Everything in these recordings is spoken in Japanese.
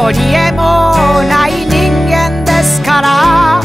取り柄もない人間ですから。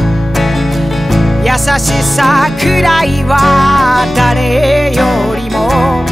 優しさくらいは誰よりも。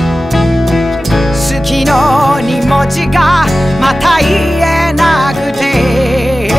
好きの2文字がまた言えなくて。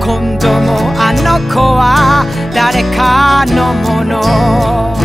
今度もあの子は誰かのもの。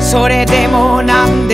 それでも何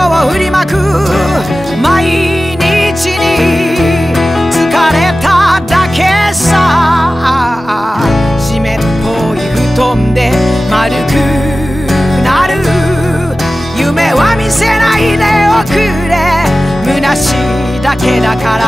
だ愛想を振りまく毎日に疲れただけさ。湿っぽい布団で丸くなる。夢は見せないでおくれ。虚しいだけだから。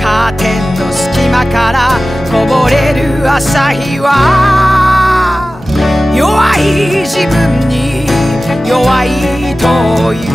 カーテンの隙間からこぼれる朝日は。弱い自分に弱いという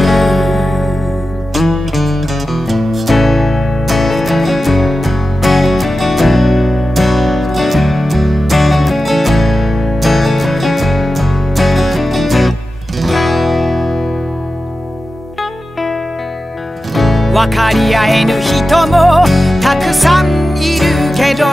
分かり合えぬ人もたくさんいるけど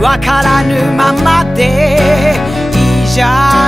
分からぬままでいいじゃな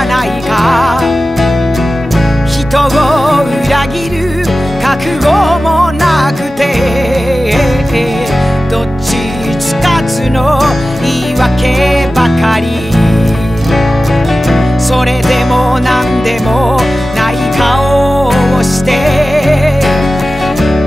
でもない顔をして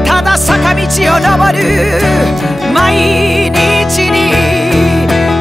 ただ坂道を登る毎日に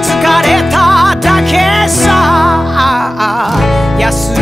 疲れただけさ。安い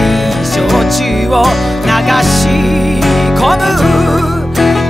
焼酎を流し込む。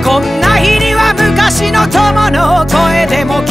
こんな日には昔の友の声でも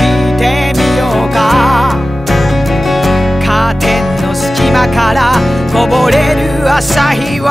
る朝日は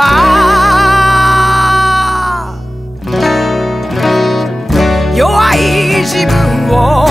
弱い自分を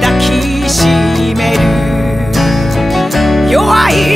抱きしめる弱い